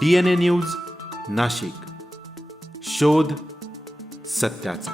D N A news Nashik. शोध सत्याचा.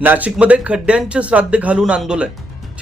नाशिकमध्ये खड्ड्यांचे श्राद्ध घालून आंदोलन.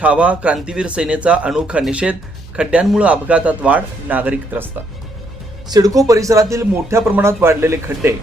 छावा क्रांतीवीर सेनेचा अनोखा निषेध खड्ड्यांमुळे अपघातात वाढ नागरिक त्रस्त. सिडको परिसरातील मोठ्या प्रमाणात वाढलेले खड्डे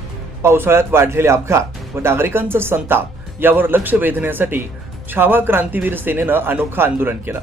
पावसाळ्यात वाढलेले अपघात व नागरिकांचा संताप यावर लक्ष वेधण्यासाठी छावा क्रांतीवीर सेनेनं अनोखं आंदोलन केलं.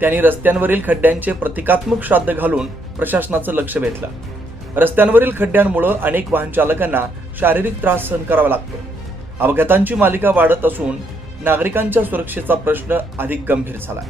त्यांनी रस्त्यांवरील खड्ड्यांचे प्रतिकात्मक श्राद्ध घालून प्रशासनाचं लक्ष वेधलं. रस्त्यांवरील खड्ड्यांमुळं अनेक वाहन चालकांना शारीरिक त्रास सहन करावा लागतो. अपघातांची मालिका वाढत असून नागरिकांच्या सुरक्षेचा प्रश्न अधिक गंभीर झाला.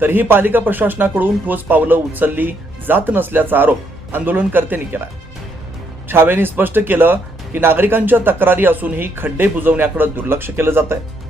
तरीही पालिका प्रशासनाकडून ठोस पावलं उचलली जात नसल्याचा आरोप आंदोलनकर्त्यांनी केला. छावेनी स्पष्ट केलं की नागरिकांच्या तक्रारी असूनही खड्डे बुजवण्याकडे दुर्लक्ष केलं जात आहे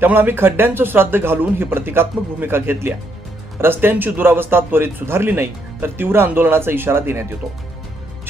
त्यामुळे आम्ही खड्ड्यांचं श्राद्ध घालून ही प्रतिकात्मक भूमिका घेतली आहे. रस्त्यांची दुरावस्था त्वरित सुधारली नाही तर तीव्र आंदोलनाचा इशारा देण्यात येतो.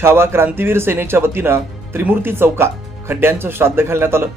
छावा क्रांतीवीर सेनेच्या वतीनं त्रिमूर्ती चौकात खड्ड्यांचं श्राद्ध घालण्यात आलं.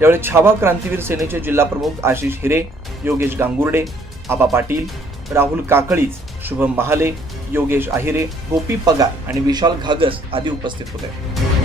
यावेळी छावा क्रांतीवीर सेनेचे जिल्हाप्रमुख आशिष हिरे योगेश गांगुर्डे आबा पाटील राहुल काकळीच शुभम महाले योगेश आहिरे गोपी पगार आणि विशाल घागस आदी उपस्थित होते.